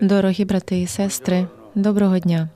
Дорогі брати і сестри, доброго дня.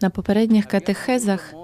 На попередніх катехезах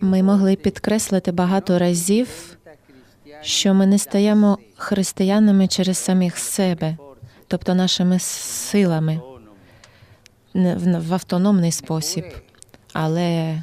ми могли підкреслити багато разів, що ми не стаємо християнами через самих себе, тобто нашими силами в автономний спосіб. Але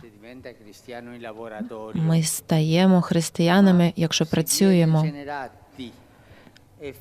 ми стаємо християнами, якщо працюємо. e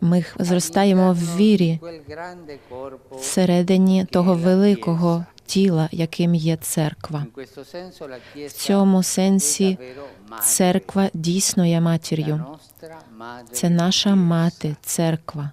Ми зростаємо в вірі всередині того великого тіла, яким є церква. В цьому сенсі церква дійсно є матір'ю. Це наша мати, церква.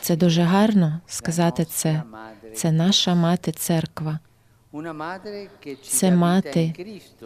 Це дуже гарно сказати це. Це наша мати церква. Це мати,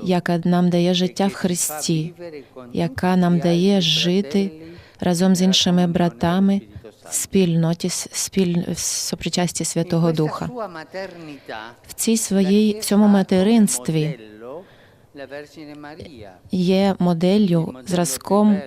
яка нам дає життя в Христі, яка нам дає жити разом з іншими братами в спільноті, спіль, в сопричасті Святого Духа. В цій своїй в цьому материнстві є моделлю, зразком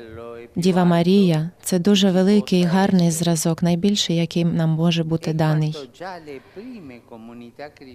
Діва Марія. Це дуже великий і гарний зразок, найбільший, який нам може бути даний.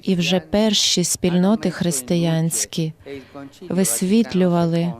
І вже перші спільноти християнські e висвітлювали,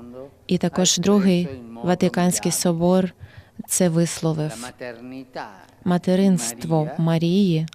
і також другий Ватиканський собор це висловив. Материнство Марії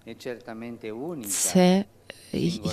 це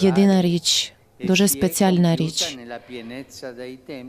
єдина річ, дуже спеціальна річ.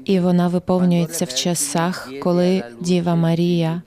І вона виповнюється в часах, коли Діва Марія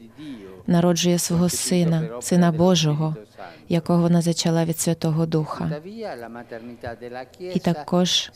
народжує свого сина, сина Божого, якого вона зачала від Святого Духа. І також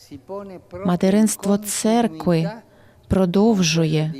материнство церкви продовжує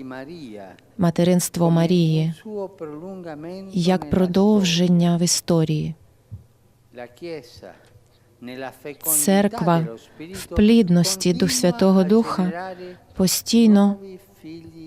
материнство Марії як продовження в історії. Церква в плідності Дух Святого Духа постійно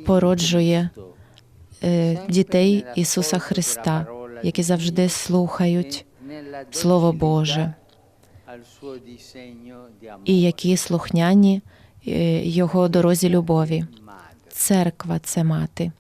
породжує е, дітей Ісуса Христа, які завжди слухають Слово Боже і які слухняні е, Його дорозі любові. Церква це мати.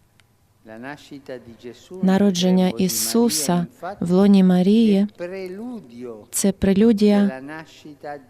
Народження Ісуса в лоні Марії це прелюдія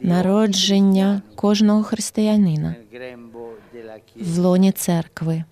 народження кожного християнина в лоні церкви.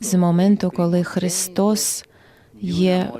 З моменту, коли Христос є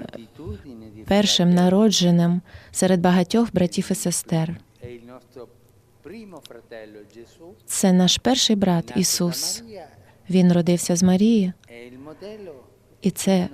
першим народженим серед багатьох братів і сестер. Це наш перший брат Ісус. Він родився з Марії, і це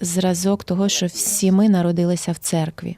зразок того, що всі ми народилися в церкві.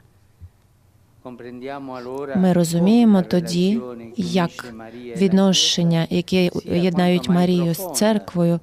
Ми розуміємо тоді, як відношення, які єднають Марію з церквою,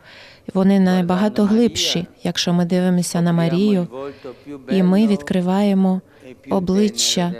вони набагато глибші, якщо ми дивимося на Марію, і ми відкриваємо обличчя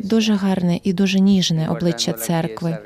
дуже гарне і дуже ніжне обличчя церкви.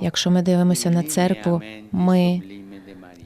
Якщо ми дивимося на церкву, ми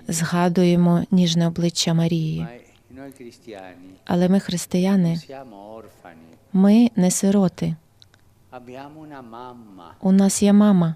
згадуємо ніжне обличчя Марії. Але ми християни, ми не сироти. У нас є мама,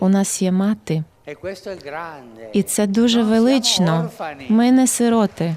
у нас є мати. E. І це дуже велично. Ми не сироти.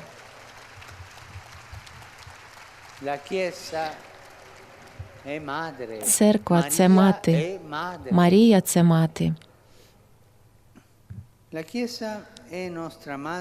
Церква це мати. Марія це мати.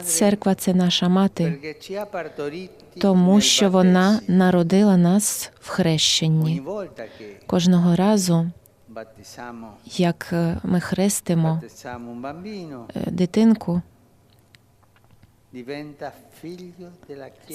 Церква це наша мати, тому що вона народила нас в хрещенні. Кожного разу, як е, ми хрестимо е, дитинку,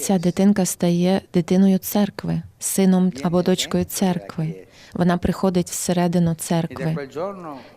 ця дитинка стає дитиною церкви, сином або дочкою церкви. Вона приходить всередину церкви.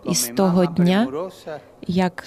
І з того дня, Як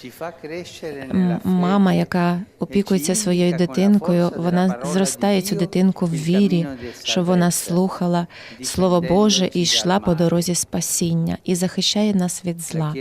мама, яка опікується своєю дитинкою, вона зростає цю дитинку в вірі, щоб вона слухала Слово Боже і йшла по дорозі спасіння і захищає нас від зла.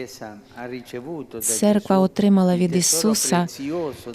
Церква отримала від Ісуса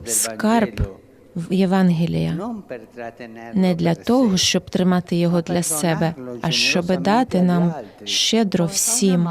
скарб в Євангелія не для того, щоб тримати його для себе, а щоб дати нам щедро всім,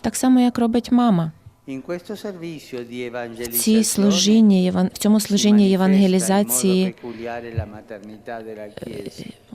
так само як робить мама. В цій служінні в цьому служінні євангелізації Chiesa.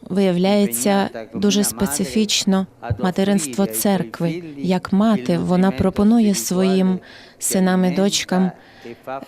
виявляється дуже специфічно материнство церкви. Як мати, вона пропонує своїм синам і дочкам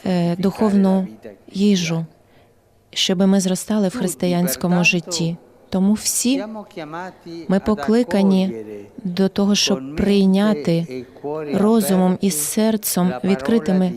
е, духовну їжу, щоб ми зростали в християнському житті. Тому всі ми покликані до того, щоб прийняти розумом і серцем відкритими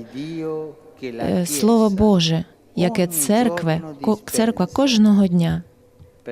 е, Слово Боже, яке церква, церква кожного дня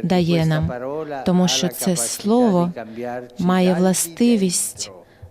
дає нам, тому що це слово має властивість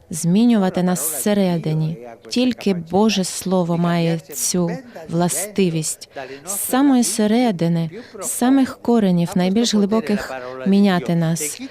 змінювати нас зсередині. Тільки Боже Слово має цю властивість з самої середини, з самих коренів, найбільш глибоких міняти нас.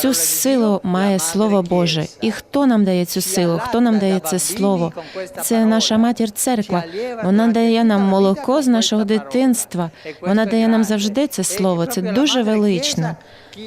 Цю силу має Слово Боже. І хто нам дає цю силу? Хто нам дає це слово? Це наша матір церква. Вона дає нам молоко з нашого дитинства. Вона дає нам завжди це слово. Це дуже велично.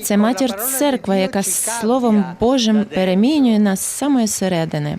Це матір церква, яка Словом Божим перемінює нас з самої середини.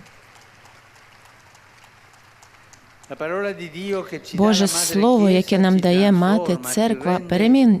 Боже Слово, яке нам дає мати церква,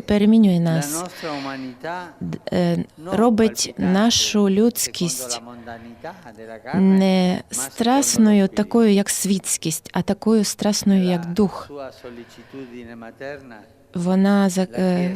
перемінює нас, е, робить нашу людськість не страсною, такою, як світськість, а такою страсною, як дух. Вона е,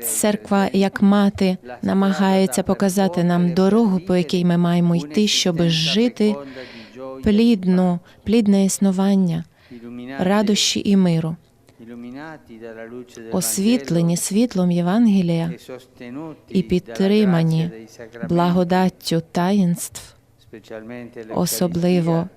церква, як мати, намагається показати нам дорогу, по якій ми маємо йти, щоб жити плідну, плідне існування, радощі і миру, освітлені світлом Євангелія і підтримані благодаттю таїнств, особливо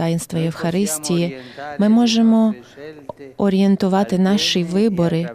таїнства Євхаристії, ми можемо орієнтувати наші вибори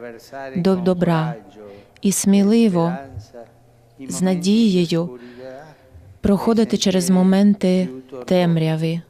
до добра і сміливо, з надією проходити через моменти темряви,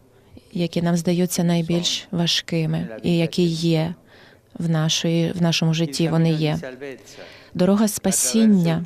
які нам здаються найбільш важкими, і які є в, нашої, в нашому житті. Вони є. Дорога спасіння,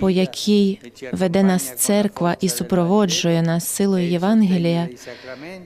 по якій веде нас церква і супроводжує нас силою Євангелія,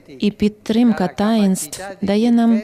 і підтримка таїнств дає нам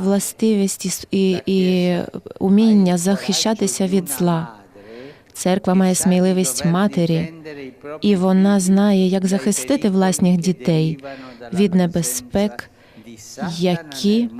властивість і, і уміння захищатися від зла. Церква має сміливість матері, і вона знає, як захистити власних дітей від небезпек, які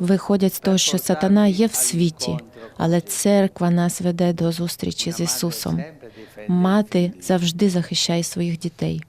виходять з того, що сатана є в світі, але церква нас веде до зустрічі з Ісусом. Мати завжди захищає своїх дітей.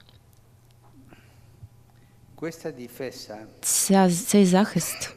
Ця, цей захист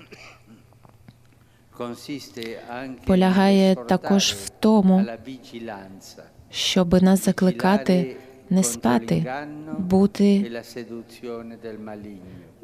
полягає також в тому, щоб нас закликати не спати, бути,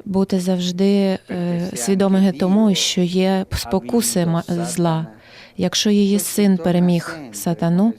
бути завжди е, свідомими тому, що є спокуси зла. Якщо її син переміг сатану,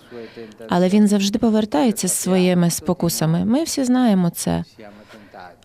але він завжди повертається з своїми спокусами. Ми всі знаємо це.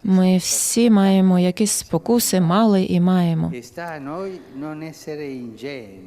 Ми всі маємо якісь спокуси, мали і маємо.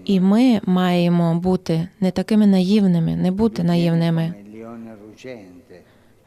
І ми маємо бути не такими наївними, не бути наївними,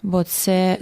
бо це,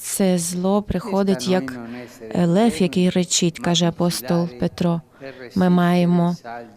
це зло приходить як лев, який речить, каже апостол Петро. Ми маємо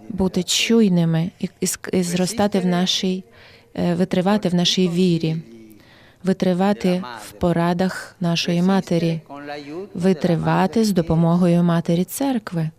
бути чуйними і, і, зростати в нашій, е, витривати в нашій вірі, витривати в порадах нашої матері, витривати з допомогою матері церкви.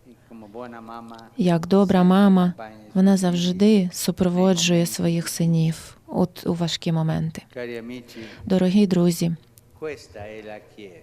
Як добра мама, вона завжди супроводжує своїх синів от у важкі моменти. Дорогі друзі,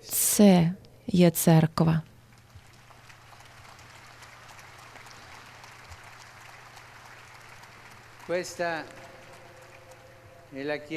це є церква.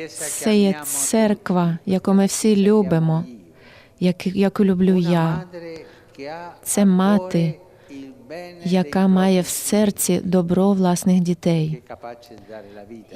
Це є церква, яку ми всі любимо, як, яку люблю я. Це мати, яка має в серці добро власних дітей,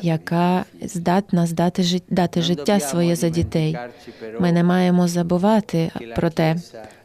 яка здатна здати жит- дати життя своє за дітей. Ми не маємо забувати про те,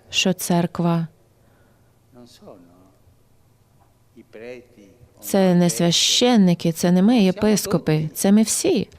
що церква Це не священники, це не ми, єпископи, це ми всі.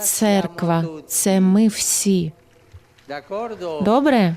Церква це ми всі. Добре?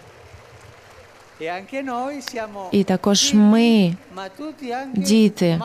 І також ми, діти.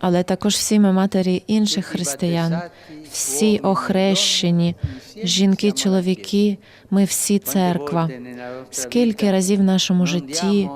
але також всі ми матері інших християн, всі охрещені, жінки, чоловіки, ми всі церква. Скільки разів в нашому житті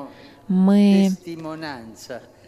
ми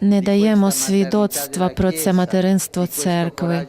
не даємо свідоцтва про це материнство церкви,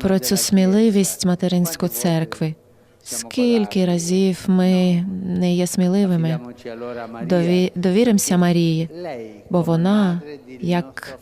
про цю сміливість Chiesa. материнську церкви. Скільки разів ми не є сміливими? Дові- Довіримося Марії, бо вона, як,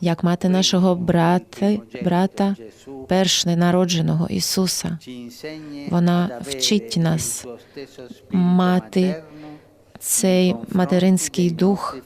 як мати нашого брата, брата, Gesù, першонародженого Ісуса. Вона вчить нас мати цей материнський дух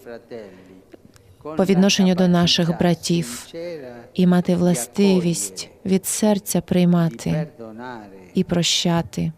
по відношенню до наших братів і мати властивість від серця приймати і прощати,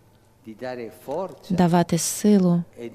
давати силу e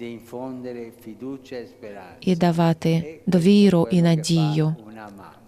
e і давати E довіру і надію.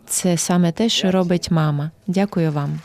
Це саме те, що робить мама. Дякую вам.